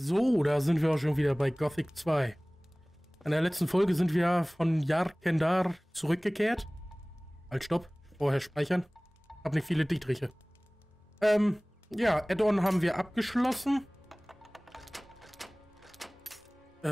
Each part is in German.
So, da sind wir auch schon wieder bei Gothic 2. In der letzten Folge sind wir von Yarkendar zurückgekehrt. Halt, stopp. Vorher speichern. Hab nicht viele Dietriche. Ähm, ja, Add-on haben wir abgeschlossen. Äh,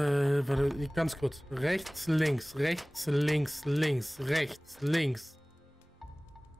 warte, ganz kurz. Rechts, links, rechts, links, links, rechts, links.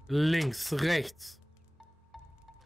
Links, rechts.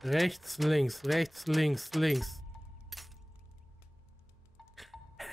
Rechts, links, rechts, links, links.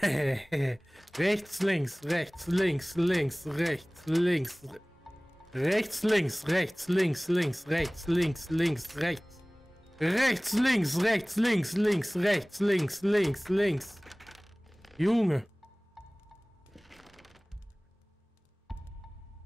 rechts, links, rechts, links, links, rechts, links. Rechts, links, rechts, links, links, rechts, links, links, rechts. Rechts, links, rechts, links, links, rechts, links, links, links. Junge.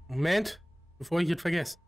Moment, bevor ich jetzt vergesse.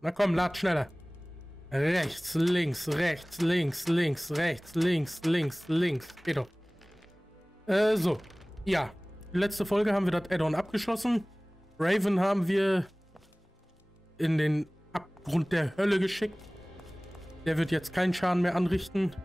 Na komm, lad schneller. Rechts, links, rechts, links, links, rechts, links, links, links. Geht doch. Äh, so. Ja. Letzte Folge haben wir das Add-on abgeschossen. Raven haben wir in den Abgrund der Hölle geschickt. Der wird jetzt keinen Schaden mehr anrichten.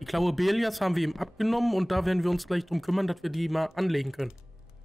Die Klaue Belias haben wir ihm abgenommen und da werden wir uns gleich drum kümmern, dass wir die mal anlegen können.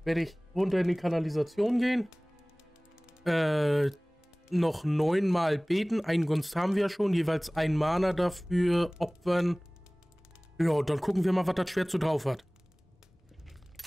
Werde ich runter in die Kanalisation gehen. Äh, noch neunmal beten. Ein Gunst haben wir ja schon. Jeweils ein Mana dafür opfern. Ja, dann gucken wir mal, was das Schwert so drauf hat.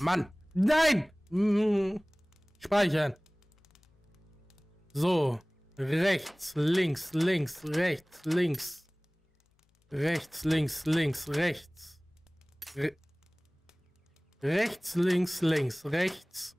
Mann! Nein! Hm. Speichern. So. Rechts, links, links, rechts, links. Rechts, links, links, rechts. Re rechts, links, links, rechts.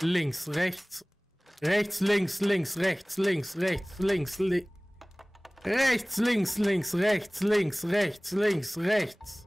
Links, rechts, Rechts, links, links, rechts, links, rechts, links, li rechts, links, links, rechts, links, rechts, links, rechts.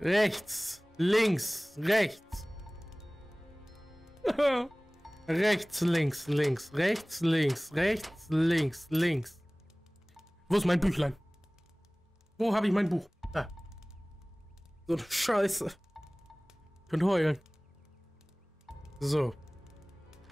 Rechts, links, rechts. rechts, links, links, rechts, links, rechts, links, links. Wo ist mein Büchlein? Wo habe ich mein Buch? Da. So eine Scheiße. Könnt heulen. So.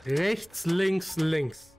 Rechts, links, links.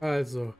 Also.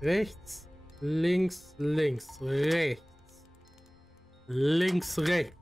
Rechts, links, links, rechts. Links, rechts.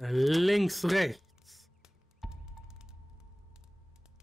Links, rechts.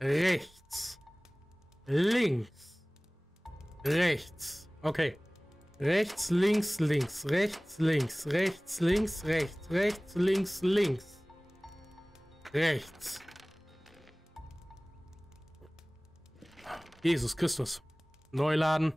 Rechts. Links. Rechts. Okay. Rechts, links, links, rechts, links, rechts, links, rechts, rechts, links, links. Rechts. Jesus Christus. Neuladen.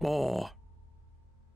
Boah.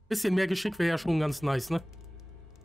Bisschen mehr Geschick wäre ja schon ganz nice, ne?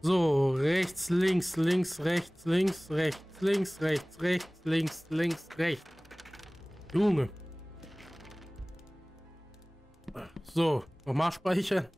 So, rechts, links, links, rechts, links, rechts, links, rechts, rechts, links, links, rechts. Junge. So, nochmal speichern.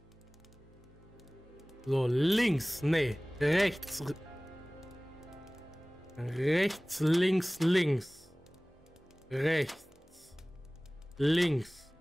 So, links, nee, rechts, Rechts, links, links. Rechts. Links.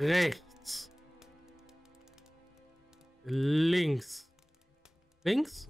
Rechts. Links. Links?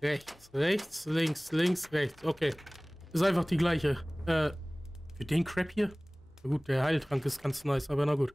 Rechts, rechts, links, links, rechts. Okay. Ist einfach die gleiche. Äh, für den Crap hier? Na gut, der Heiltrank ist ganz nice, aber na gut.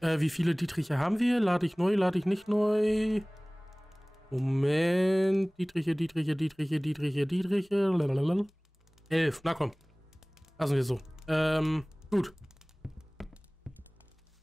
Äh, wie viele Dietriche haben wir? Lade ich neu, lade ich nicht neu? Moment. Dietriche, Dietriche, Dietriche, Dietriche, Dietriche. Lalalala. Elf. Na komm. Lassen wir so. Ähm, gut.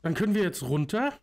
Dann können wir jetzt runter.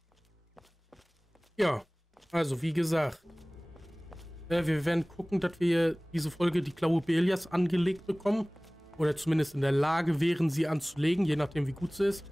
Ja. Also, wie gesagt. Äh, wir werden gucken, dass wir diese Folge die Klaue Belias angelegt bekommen. Oder zumindest in der Lage wären, sie anzulegen, je nachdem, wie gut sie ist.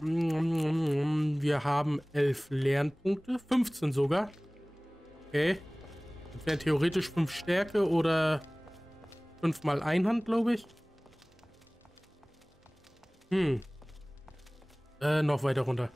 Wir haben elf Lernpunkte. 15 sogar. Okay. Das wären theoretisch fünf Stärke oder fünfmal Einhand, glaube ich. Hm. Äh, noch weiter runter.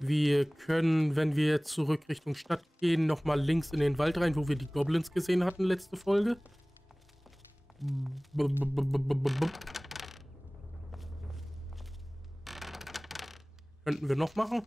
Wir können, wenn wir zurück Richtung Stadt gehen, nochmal links in den Wald rein, wo wir die Goblins gesehen hatten letzte Folge. Könnten wir noch machen?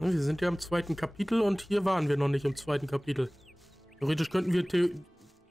Wir sind ja im zweiten Kapitel und hier waren wir noch nicht im zweiten Kapitel. Theoretisch könnten wir... The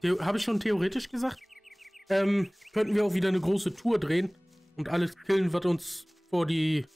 The Habe ich schon theoretisch gesagt? Ähm, könnten wir auch wieder eine große Tour drehen und alles killen, was uns vor die...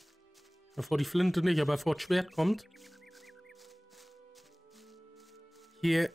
Vor die Flinte nicht, aber vor das Schwert kommt. Hier...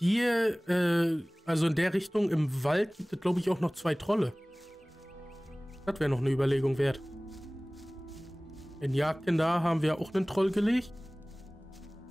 Hier, äh, also in der Richtung im Wald gibt es, glaube ich, auch noch zwei Trolle. Das wäre noch eine Überlegung wert. In Jagdkind da haben wir auch einen Troll gelegt.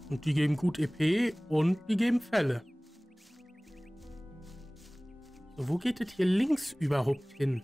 Und die geben gut EP und die geben Fälle. So, wo geht es hier links überhaupt hin?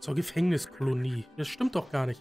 Zur Gefängniskolonie. Das stimmt doch gar nicht.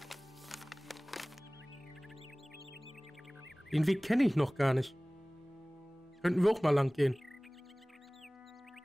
Den Weg kenne ich noch gar nicht. Könnten wir auch mal lang gehen.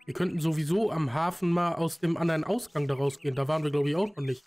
Wir könnten sowieso am Hafen mal aus dem anderen Ausgang da rausgehen. Da waren wir, glaube ich, auch noch nicht.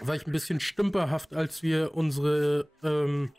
War ich ein bisschen stümperhaft, als wir unsere, ähm,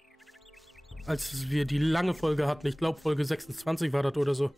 als wir die lange Folge hatten. Ich glaube, Folge 26 war das oder so.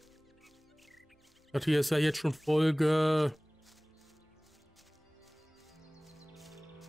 Das hier ist ja jetzt schon Folge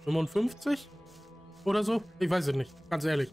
55 oder so. Ich weiß es nicht, ganz ehrlich.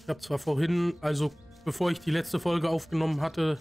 Ich habe zwar vorhin, also bevor ich die letzte Folge aufgenommen hatte,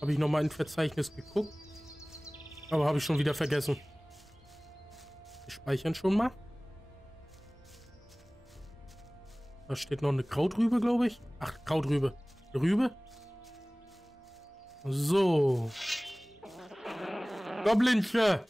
habe ich nochmal in Verzeichnis geguckt. Aber habe ich schon wieder vergessen. Speichern schon mal. Da steht noch eine Krautrübe, glaube ich. Ach, Krautrübe. Rübe. So. Goblinche.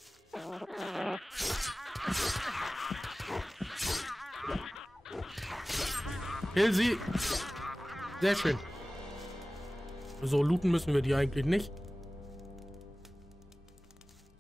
Kill sie. Sehr schön. So, looten müssen wir die eigentlich nicht.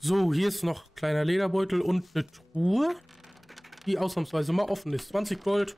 So, hier ist noch kleiner Lederbeutel und eine Truhe, die ausnahmsweise mal offen ist. 20 Gold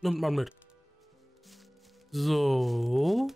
nimmt man mit. So.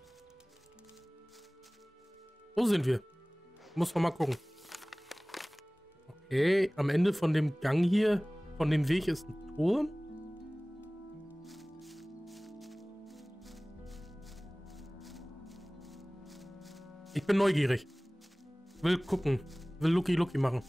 Wo sind wir? Muss man mal gucken. Okay, am Ende von dem Gang hier, von dem Weg ist ein Turm. Ich bin neugierig. Will gucken. Will Lucky Lucky machen.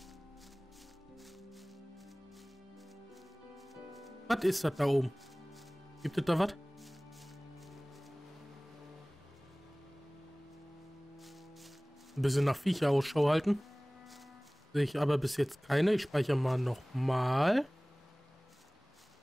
Was ist das da oben? Gibt es da was? Ein bisschen nach Viecher Ausschau halten. Sehe ich aber bis jetzt keine. Ich speichere mal nochmal.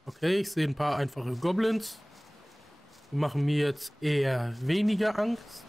Okay, ich sehe ein paar einfache Goblins. Die machen mir jetzt eher weniger Angst.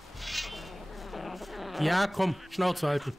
Ja, komm, Schnauze halten.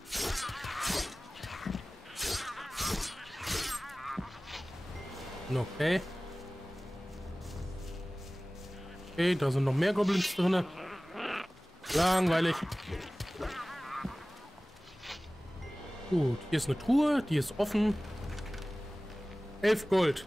Okay. Okay, da sind noch mehr Goblins drin. Langweilig. Gut, hier ist eine Truhe, die ist offen. Elf Gold.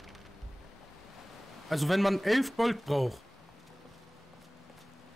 Also wenn man elf Gold braucht.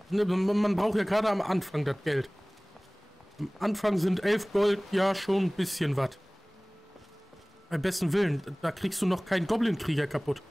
Ne, man braucht ja gerade am Anfang das Geld. Am Anfang sind 11 Gold ja schon ein bisschen was. Beim besten Willen, da kriegst du noch keinen Goblin-Krieger kaputt.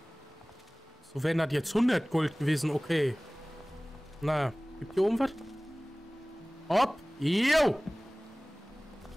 So wären das jetzt 100 Gold gewesen, okay. Na, gibt hier oben was? Hopp! Jo!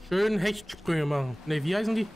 Schön Hechtsprünge machen. Ne, wie heißen die?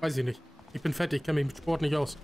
Weiß ich nicht. Ich bin fertig, kenne mich mit Sport nicht aus.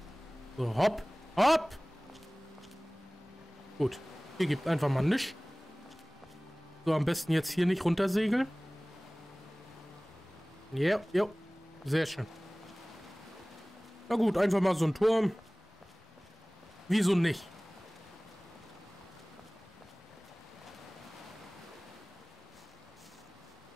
So, hopp! Hopp! Gut. Hier gibt einfach mal nichts. So, am besten jetzt hier nicht runtersegeln. Ja, ja. Sehr schön. Na gut, einfach mal so ein Turm. Wieso nicht?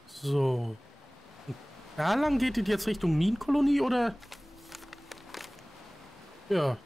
So. Da lang geht es jetzt Richtung Minenkolonie oder? Ja.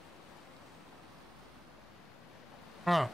Ah.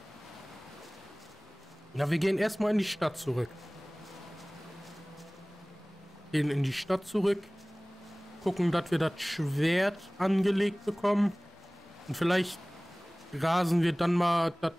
Na, wir gehen erstmal in die Stadt zurück. Gehen in die Stadt zurück. Gucken, dass wir das Schwert angelegt bekommen. Und vielleicht rasen wir dann mal dat,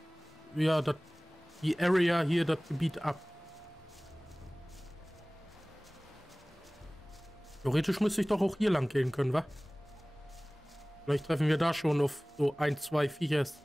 ja, dat, die Area hier, das Gebiet ab. Theoretisch müsste ich doch auch hier lang gehen können, wa? Vielleicht treffen wir da schon auf so ein, zwei Viechers.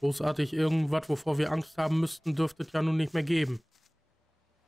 Großartig irgendwas, wovor wir Angst haben müssten, dürfte es ja nun nicht mehr geben.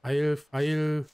Pfeil, Pfeil,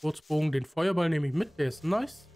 Kurzbogen, den Feuerball nehme ich mit, der ist nice.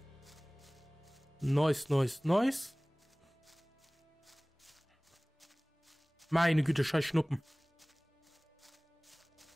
Nice, nice, nice. Meine Güte, scheiß Schnuppen.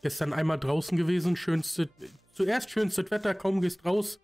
Gestern einmal draußen gewesen, schönste, zuerst schönstes Wetter, kaum gehst raus,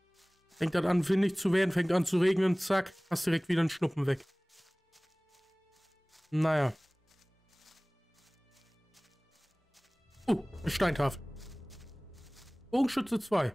fängt dann an, windig zu werden, fängt an zu regnen, zack, hast direkt wieder einen Schnuppen weg. Naja. Oh, eine Steintafel. Bogenschütze 2.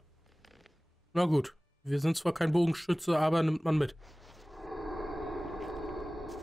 Na gut, wir sind zwar kein Bogenschütze, aber nimmt man mit.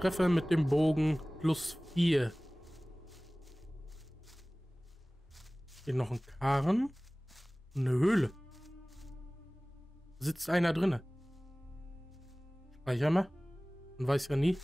Treffer mit dem Bogen plus 4. Hier noch ein Karren. Eine Höhle. Sitzt einer drinne. Speicher mal. Man weiß ja nie.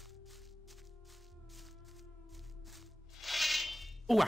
Oh,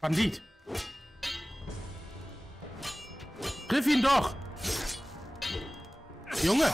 Bandit. Triff ihn doch! Junge!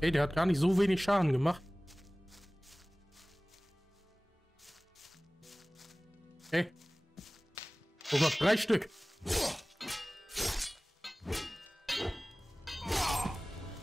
Ey, der hat gar nicht so wenig Schaden gemacht. Okay. Oh Gott, drei Stück.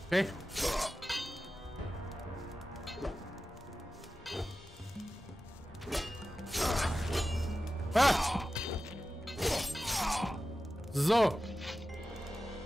Okay. Ah! So.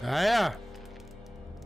Ja, ja.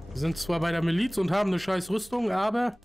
Wir sind zwar bei der Miliz und haben eine scheiß Rüstung, aber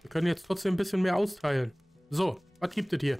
wir können jetzt trotzdem ein bisschen mehr austeilen. So, was gibt es hier?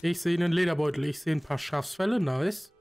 Ich sehe einen Lederbeutel. Ich sehe ein paar Schafsfälle. Nice.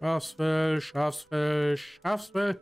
Schafsfell, Schafsfell, Schafsfell.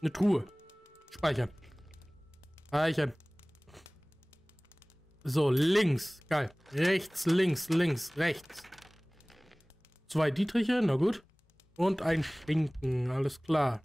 Eine Truhe. Speichern. Speichern. So, links. Geil. Rechts, links, links, rechts. Zwei Dietriche, na gut. Und ein Schinken, alles klar.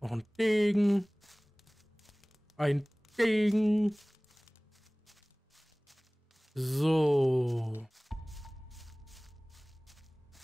Noch ein Degen. Ein Degen. So.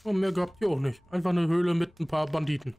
Und mehr gab hier auch nicht. Einfach eine Höhle mit ein paar Banditen.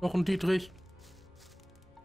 Noch ein Dietrich.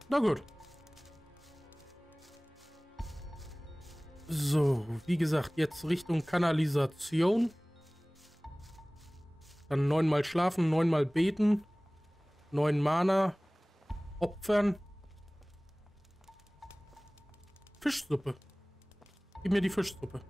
Na gut. So, wie gesagt, jetzt Richtung Kanalisation. Dann neunmal schlafen, neunmal beten. Neun Mana. Opfern. Fischsuppe. Gib mir die Fischsuppe.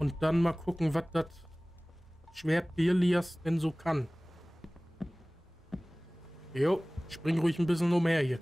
Und dann mal gucken, was das Schwert Birlias denn so kann. Jo, spring ruhig ein bisschen umher hier.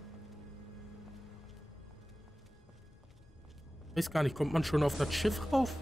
Weiß gar nicht, kommt man schon auf das Schiff rauf?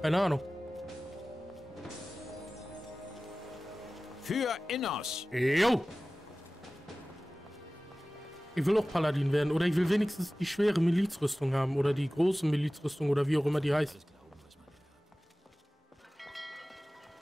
Keine Ahnung. Für Innos. Jo. Ich will auch Paladin werden. Oder ich will wenigstens die schwere Milizrüstung haben. Oder die große Milizrüstung. Oder wie auch immer die heißt.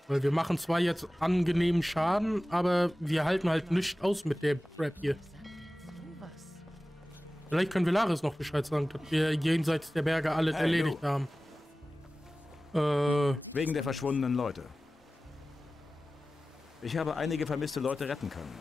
Weil wir machen zwar jetzt angenehmen Schaden, aber wir halten halt nichts aus mit der Prep hier. Vielleicht können wir Laris noch Bescheid sagen, dass wir jenseits der Berge alles hey, erledigt du. haben. Äh, Wegen der verschwundenen Leute. Ich habe einige vermisste Leute retten können.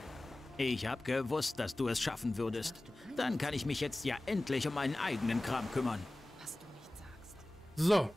Ich habe gewusst, dass du es schaffen würdest. Dann kann ich mich jetzt ja endlich um meinen eigenen Kram kümmern. Was du nicht sagst. So.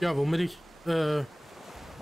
Ja, womit ich, äh,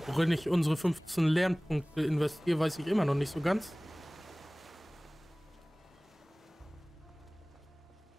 worin ich unsere 15 Lernpunkte investiere, weiß ich immer noch nicht so ganz.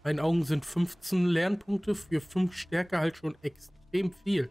Meinen Augen sind 15 Lernpunkte für 5 Stärke halt schon extrem viel.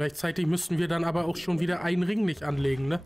Gleichzeitig müssten wir dann aber auch schon wieder einen Ring nicht anlegen, ne?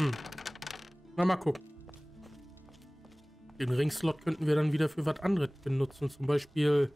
Hm. Na, mal gucken. Den Ringslot könnten wir dann wieder für was anderes benutzen. Zum Beispiel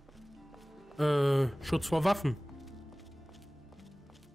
äh, Schutz vor Waffen.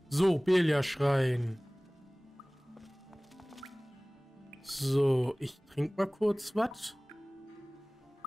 So, Belia-Schrein. So, ich trinke mal kurz was.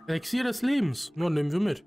Elixier des Lebens. Nur nehmen wir mit.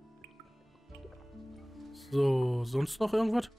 So, sonst noch irgendwas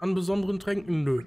an besonderen Tränken? Nö.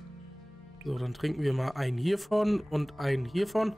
So, dann trinken wir mal einen hiervon und einen hiervon.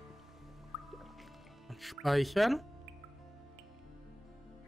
Und speichern.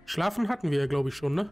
Schlafen hatten wir ja, glaube ich, schon, ne?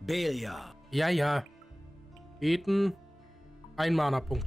Belia. Ja, ja. Beten. Ein Mana-Punkt.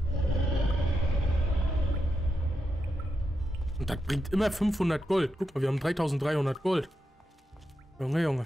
Und das bringt immer 500 Gold. Guck mal, wir haben 3300 Gold. Junge, Junge.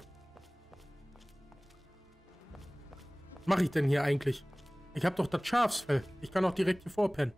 Was mache ich denn hier eigentlich? Ich habe doch das Schafsfell. Ich kann auch direkt hier vorpennen.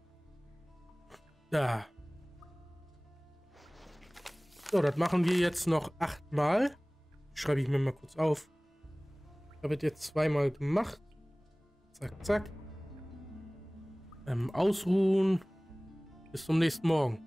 Da. So, das machen wir jetzt noch achtmal. Schreibe ich mir mal kurz auf. Ich habe jetzt zweimal gemacht. Zack, zack. Ähm, ausruhen. Bis zum nächsten Morgen.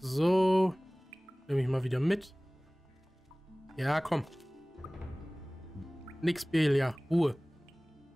So. Nehme ich mal wieder mit. Ja, komm. Nix ja. Ruhe.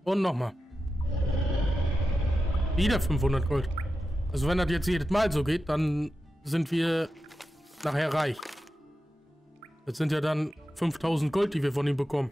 Und nochmal. Wieder 500 Gold. Also wenn das jetzt jedes Mal so geht, dann sind wir nachher reich. Das sind ja dann 5000 Gold, die wir von ihm bekommen.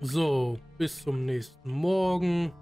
So, bis zum nächsten Morgen.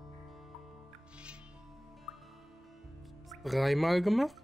Dreimal gemacht.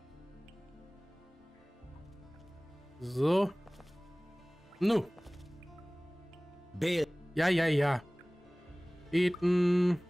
So. Nu. Bill. Ja, ja, ja. Beten.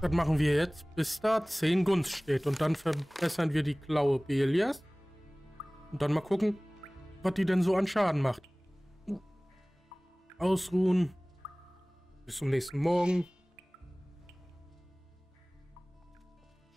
Das machen wir jetzt, bis da 10 Gunst steht. Und dann verbessern wir die Klaue Belias. Und dann mal gucken, was die denn so an Schaden macht. Ausruhen. Bis zum nächsten Morgen.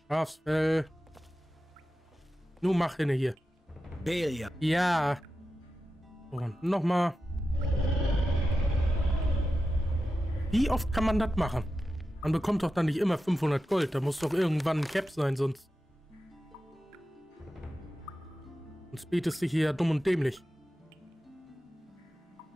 Schafsfell. Nun mach hinne hier. Belia. Ja. Und nochmal. Wie oft kann man das machen? Man bekommt doch dann nicht immer 500 Gold. Da muss doch irgendwann ein Cap sein, sonst... Sonst betest du hier dumm und dämlich.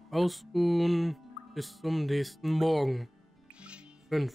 Ausruhen bis zum nächsten Morgen. 5.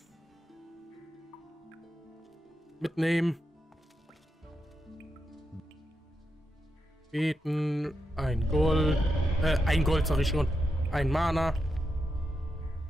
Mitnehmen. Beten. Ein Gold. Äh, ein Gold sag ich schon. Ein Mana.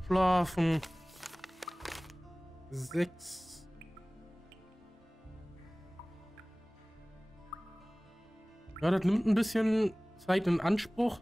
Schlafen. Sechs. Ja, das nimmt ein bisschen Zeit in Anspruch.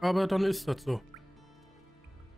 Aber dann ist das so.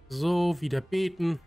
So, wieder beten.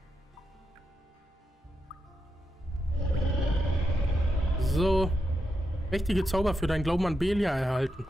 Mächtige Zauber für deinen Glauben an Belia erhalten.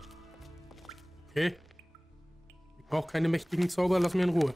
Okay. Ich brauche keine mächtigen Zauber, lass mir in Ruhe.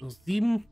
So, sieben.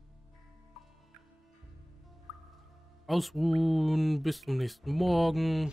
Ausruhen bis zum nächsten Morgen.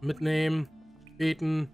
Mitnehmen. Beten.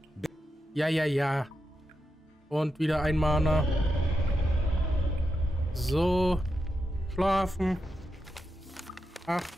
Ja, ja, ja. Und wieder ein Mana. So. Schlafen. Acht.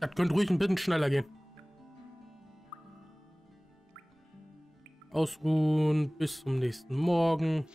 Das könnte ruhig ein bisschen schneller gehen. Ausruhen bis zum nächsten Morgen.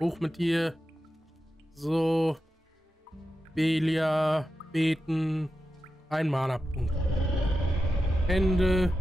Hoch mit dir. So. Belia. Beten. Ein Mana-Punkt. Ende.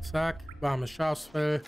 Zack. Warmes Schafsfell.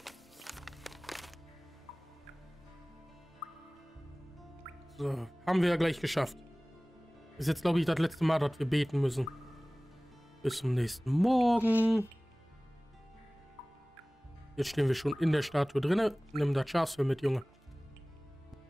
So. Haben wir ja gleich geschafft. Ist jetzt, glaube ich, das letzte Mal, dass wir beten müssen. Bis zum nächsten Morgen. Jetzt stehen wir schon in der Statue drin. Nimm das Schafsfell mit, Junge.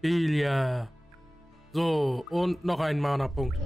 Belia. So, und noch ein Mana-Punkt.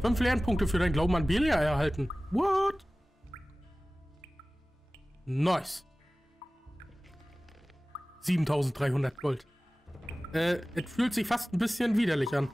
Fünf Lernpunkte für dein Glauben an Belia erhalten. What? Nice. 7300 Gold. Äh, es fühlt sich fast ein bisschen widerlich an.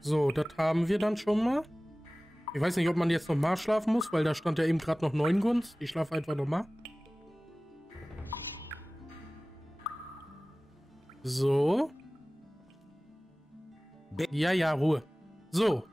So, das haben wir dann schon mal. Ich weiß nicht, ob man jetzt nochmal schlafen muss, weil da stand ja eben gerade noch 9 Gunst. Ich schlafe einfach nochmal. So. Ja, ja, Ruhe. So.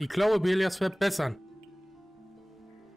Die Klaue Belias verbessern.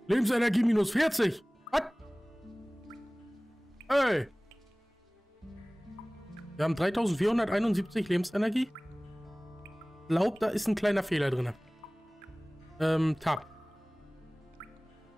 Lebensenergie minus 40. Was? Ey. Wir haben 3471 Lebensenergie. Glaub, da ist ein kleiner Fehler drin. Ähm, Tab.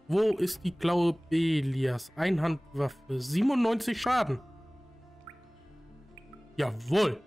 Wo ist die Klaue Belias? Einhandwaffe. 97 Schaden. Jawohl.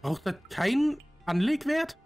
Braucht das keinen Anlegwert?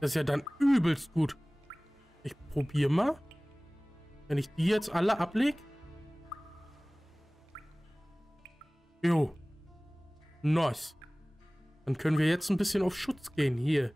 Das ist ja dann übelst gut. Ich probiere mal. Wenn ich die jetzt alle ablege. Jo. Nice. Dann können wir jetzt ein bisschen auf Schutz gehen. Hier.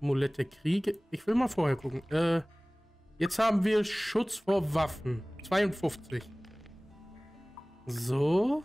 Amulett der Kriege. Ich will mal vorher gucken. Äh, jetzt haben wir Schutz vor Waffen. 52. So.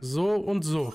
So und so.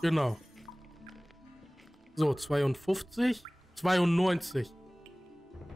Genau. So, 52. 92.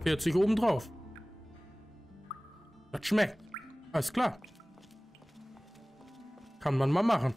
40 obendrauf. Das schmeckt. Alles klar. Kann man mal machen.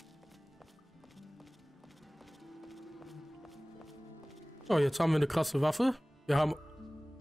So, jetzt haben wir eine krasse Waffe. Wir haben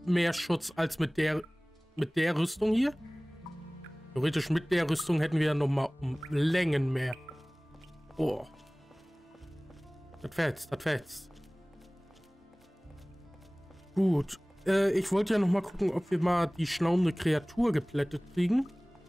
mehr Schutz als mit der mit der Rüstung hier. Theoretisch mit der Rüstung hätten wir ja noch mal um Längen mehr. Oh. Das fetzt, das fetzt. Gut. Äh, ich wollte ja noch mal gucken, ob wir mal die schnauende Kreatur geplättet kriegen.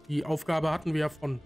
Die Aufgabe hatten wir ja von,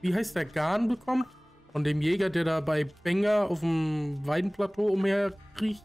wie heißt der, Garn bekommen? Von dem Jäger, der da bei Benga auf dem Weidenplateau umherkriecht.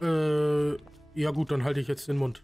Äh, ja gut, dann halte ich jetzt den Mund.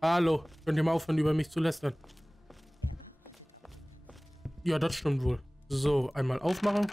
Hallo, könnt ihr mal aufhören, über mich zu lästern? Ja, das stimmt wohl. So, einmal aufmachen.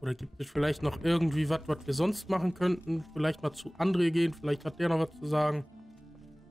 Oder gibt es vielleicht noch irgendwie was, was wir sonst machen könnten? Vielleicht mal zu André gehen, vielleicht hat der noch was zu sagen.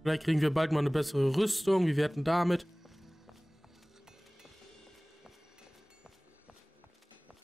Vielleicht kriegen wir bald mal eine bessere Rüstung. Wie werden damit?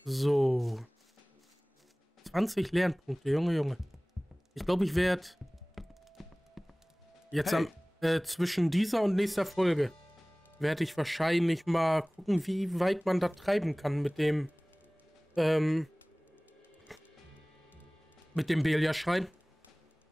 So. 20 Lernpunkte, Junge, Junge. Ich glaube, ich werde jetzt hey. am, äh, zwischen dieser und nächster Folge werde ich wahrscheinlich mal gucken, wie weit man da treiben kann mit dem ähm, mit dem Belia-Schrein.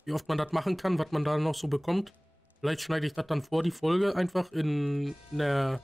Wie oft man das machen kann, was man da noch so bekommt. Vielleicht schneide ich das dann vor die Folge einfach in, in der,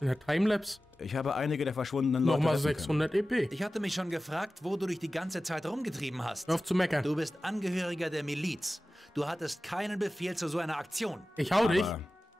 in der Timelapse. Ich habe einige der verschwundenen Leute. Nochmal 600 EP. Ich hatte mich schon gefragt, wo du dich die ganze Zeit rumgetrieben hast. Hör auf zu meckern. Du bist Angehöriger der Miliz. Du hattest keinen Befehl zu so einer Aktion. Ich hau dich.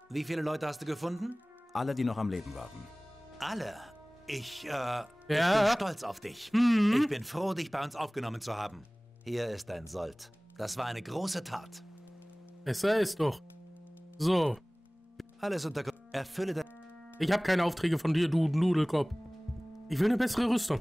Wie viele Leute hast du gefunden? Alle, die noch am Leben waren. Alle? Ich, äh, ja. ich bin stolz auf dich. Mhm. Ich bin froh, dich bei uns aufgenommen zu haben. Hier ist dein Sold. Das war eine große Tat. Besser ist doch. So. Alles unter... Erfülle dein... Ich habe keine Aufträge von dir, du Nudelkopf. Ich will eine bessere Rüstung.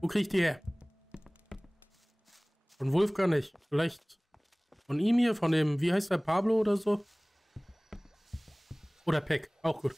Wo krieg ich die her? Von Wolfgang nicht. Vielleicht von ihm hier, von dem, wie heißt der, Pablo oder so? Oder Peck, auch gut.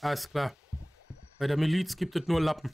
Alles klar. Bei der Miliz gibt es nur Lappen.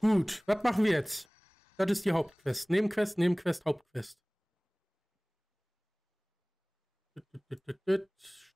Gut, was machen wir jetzt? Das ist die Hauptquest. Nebenquest, Nebenquest, Hauptquest.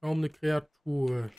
Schaumende Kreatur.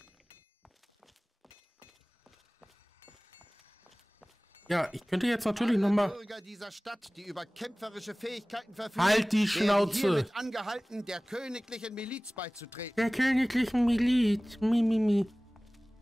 Ja, ich könnte jetzt natürlich noch mal dieser Stadt, die über kämpferische Fähigkeiten verfügen, halt die Schnauze. angehalten, der königlichen Miliz beizutreten. Der königlichen Miliz. Mi, mi, mi.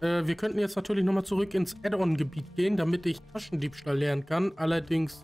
Äh, wir könnten jetzt natürlich nochmal zurück ins Add-on-Gebiet gehen, damit ich Taschendiebstahl lernen kann. Allerdings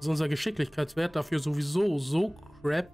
ist unser Geschicklichkeitswert dafür sowieso so crap,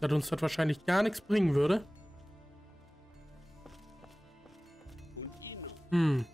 dass uns das wahrscheinlich gar nichts bringen würde. Hm.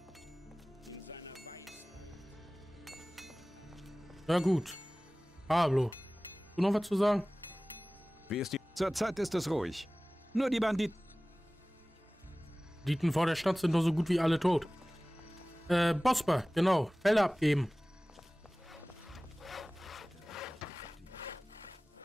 Ja gut. Pablo, du noch was zu sagen? Wie ist die... Zurzeit ist es ruhig. Nur die Banditen... Dieten vor der Stadt sind doch so gut wie alle tot. Äh, Bosper, genau. Fälle abgeben.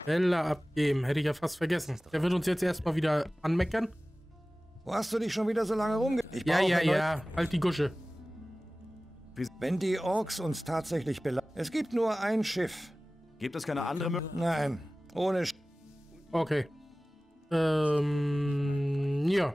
Fälle abgeben. Hätte ich ja fast vergessen. Der wird uns jetzt erstmal wieder anmeckern. Wo hast du dich schon wieder so lange rumge... Ja, ja, ja. Halt die Gusche. Wenn die Orks uns tatsächlich belasten... Es gibt nur ein Schiff. Gibt es keine andere Möglichkeit? Nein. Ohne... Sch okay. Ähm... Ja.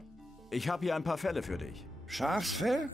Ich habe hier ein paar Fälle für dich. Schafsfell?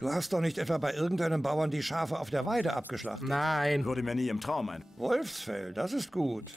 Du hast doch nicht etwa bei irgendeinem Bauern die Schafe auf der Weide abgeschlachtet? Nein. Würde mir nie im Traum ein. Wolfsfell, das ist gut.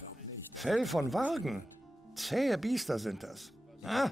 Fell von Wagen. Zähe Biester sind das. Ah,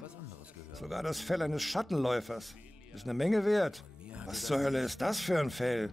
sogar das Fell eines Schattenläufers. Ist eine Menge wert. Was zur Hölle ist das für ein Fell?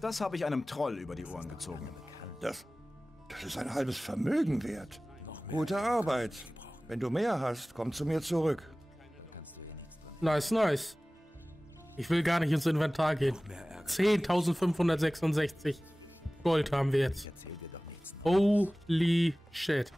Das habe ich einem Troll über die Ohren gezogen. Das, das ist ein halbes Vermögen wert. Gute Arbeit. Wenn du mehr hast, komm zu mir zurück. Nice, nice. Ich will gar nicht ins Inventar gehen. 10.566. Gold haben wir jetzt. Holy shit.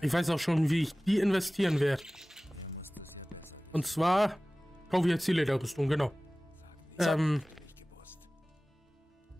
Ich weiß auch schon, wie ich die investieren werde. Und zwar kaufe ich jetzt die Lederrüstung, genau. Ähm,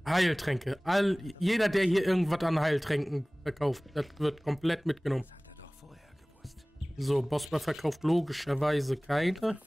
Heiltränke. All, jeder, der hier irgendwas an Heiltränken verkauft, das wird komplett mitgenommen. So, Bosma verkauft logischerweise keine.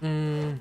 Hm.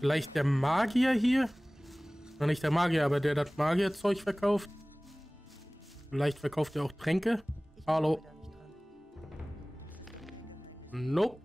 Vielleicht der Magier hier? Na, nicht der Magier, aber der das Magierzeug verkauft. Vielleicht verkauft er auch Tränke. Hallo. Nope.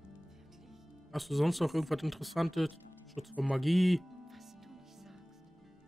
Hast du sonst noch irgendwas Interessantes? Schutz vor Magie.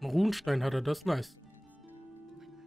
Ein Runenstein hat er, das nice.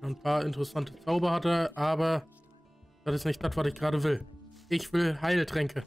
Ein paar interessante Zauber hat er, aber das ist nicht das, was ich gerade will. Ich will Heiltränke.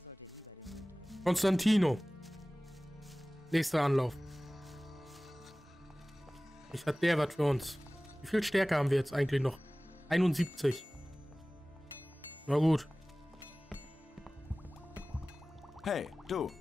Konstantino. Nächster Anlauf. Ich hat der was für uns. Wie viel Stärke haben wir jetzt eigentlich noch? 71. Na gut. Hey, du.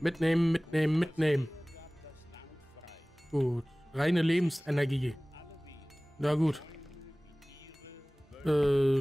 Mitnehmen, mitnehmen, mitnehmen. Gut. Reine Lebensenergie. Na gut. Äh,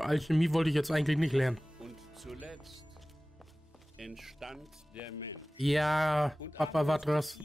Alchemie wollte ich jetzt eigentlich nicht lernen. Und zuletzt entstand der Mensch. Ja, Papa Watras.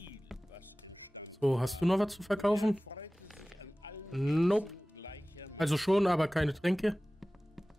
So, hast du noch was zu verkaufen? Nope. Also schon, aber keine Tränke.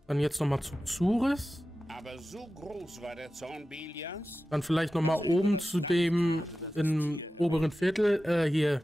Dann jetzt nochmal zu Zuris. Aber so groß war der Zorn Belias. Dann vielleicht nochmal oben zu dem im oberen Viertel. Äh, hier.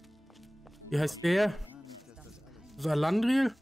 Wie heißt der? Salandriel?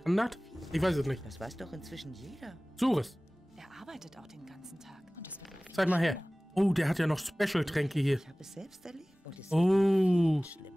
Standard? Ich weiß es nicht. Das weiß doch inzwischen jeder. Zuris. Er arbeitet auch den ganzen Tag. Und es wird Zeig mal her. Oh, der hat ja noch Special-Tränke hier. Ich habe es selbst erlebt und es Oh. ist schlimmer.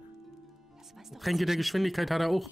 Das weiß doch Tränke der Geschwindigkeit hat er auch.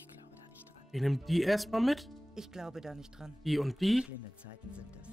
Ich nehme die erstmal mit. Ich glaube da nicht dran. Die und die. Schlimme Zeiten sind das.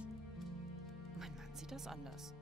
Mein Mann sieht das anders.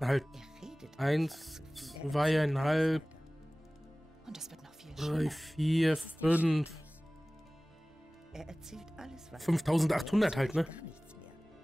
Halt eins, zweieinhalb, drei, vier, fünf. 5800 halt, ne?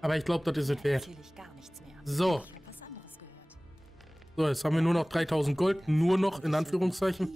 Aber ich glaube, das ist es wert. So. So, jetzt haben wir nur noch 3000 Gold. Nur noch, in Anführungszeichen.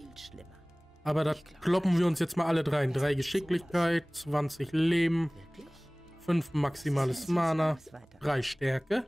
Aber da kloppen wir uns jetzt mal alle rein. Drei Geschicklichkeit, 20 Leben. Wirklich? 5 maximales Mana, 3 Stärke.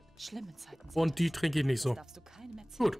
Und die trinke ich nicht so. Gut.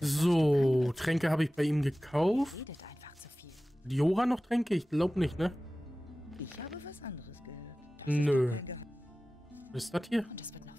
So, Tränke habe ich bei ihm gekauft. Diora noch Tränke? Ich glaube nicht, ne? Nö. Was ist das hier?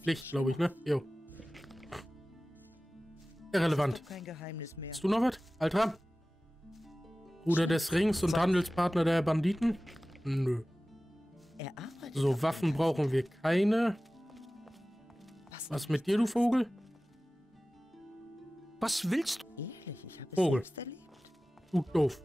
Licht, glaube ich, ne? Jo. Irrelevant. Hast du noch was? Altra? Bruder des Rings und Handelspartner der Banditen? Nö. Er arbeitet So, Waffen brauchen wir keine. Was, Was mit dir, du Vogel? Was willst du? Fall. Ehrlich, ich habe es Vogel. selbst erlebt. Du doof.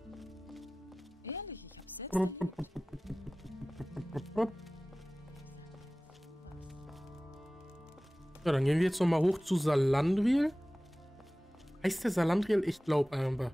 Ehrlich, ich hab's selbst. Ja, dann gehen wir jetzt nochmal hoch zu Salandriel. Heißt der Salandriel? Ich glaube einfach.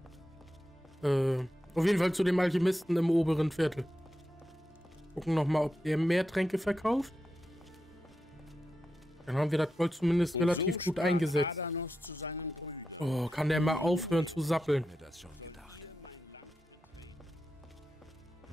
Äh, auf jeden Fall zu dem Alchemisten im oberen Viertel. Gucken nochmal, ob der mehr Tränke verkauft. Dann haben wir das Gold zumindest Und relativ so gut eingesetzt. Oh, kann der mal aufhören zu sappeln? mir das schon gedacht.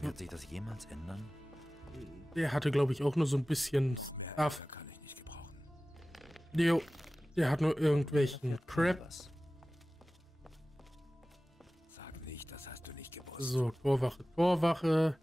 Wird sich das jemals ändern? Der hatte, glaube ich, auch nur so ein bisschen Stuff. kann ich nicht gebrauchen. Jo, der hat nur irgendwelchen Crap. Sag nicht, das hast du nicht gewusst. So, Torwache, Torwache.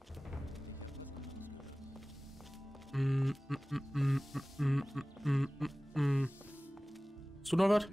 Hast du noch was?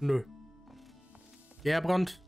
Nö. Gerbrand,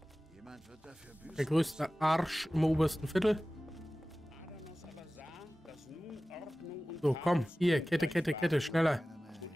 der größte Arsch im obersten Viertel. So, komm, hier, Kette, Kette, Kette, schneller.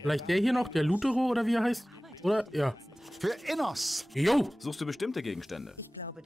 Vielleicht der hier noch, der Lutero oder wie er heißt? Oder? Ja. Für Innos. Jo! Suchst du bestimmte Gegenstände?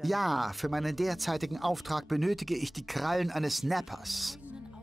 Ja, für meinen derzeitigen Auftrag benötige ich die Krallen eines Snappers.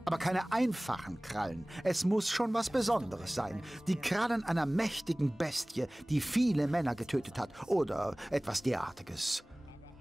Aber keine einfachen Krallen. Es muss schon was Besonderes sein. Die Krallen einer mächtigen Bestie, die viele Männer getötet hat. Oder etwas derartiges.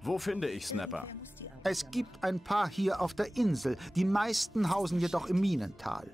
Wo finde ich Snapper? Es gibt ein paar hier auf der Insel. Die meisten hausen jedoch im Minental.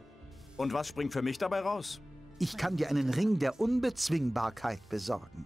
Und was springt für mich dabei raus? Ich kann dir einen Ring der Unbezwingbarkeit besorgen.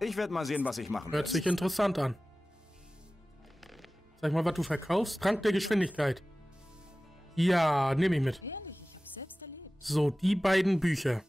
Ich werde mal sehen, was ich machen Hört sich interessant an. Sag mal, was du verkaufst. Trank der Geschwindigkeit. Ja, nehme ich mit. So, die beiden Bücher.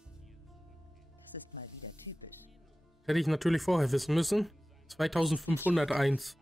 Hätte ich natürlich vorher wissen müssen. 2501.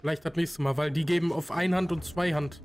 Vielleicht das nächste Mal, weil die geben auf Einhand und Zweihand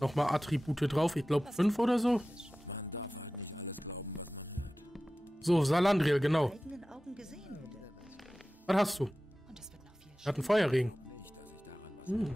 nochmal Attribute drauf. Ich glaube fünf oder so. So, Salandriel, genau. Was hast du? Er hat einen Feuerregen. Hm.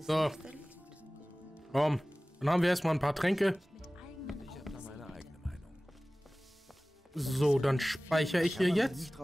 So. Komm, dann haben wir erstmal ein paar Tränke. Ich habe da meine eigene Meinung. So, dann speichere ich hier jetzt.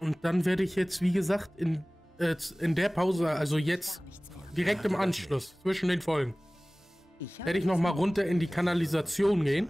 Und dann werde ich jetzt, wie gesagt, in, äh, in der Pause, also jetzt direkt im Anschluss, zwischen den Folgen, werde ich nochmal runter in die Kanalisation gehen.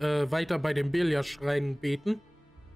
Äh, weiter bei dem Belia-Schrein beten.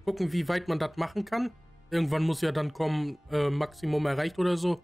Gucken, wie weit man das machen kann. Irgendwann muss ja dann kommen, äh, Maximum erreicht oder so.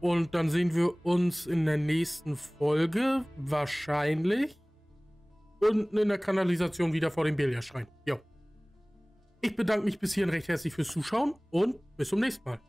Und dann sehen wir uns in der nächsten Folge wahrscheinlich unten in der Kanalisation wieder vor dem Belia-Schrein. Jo. Ich bedanke mich bis hierhin recht herzlich fürs Zuschauen und bis zum nächsten Mal.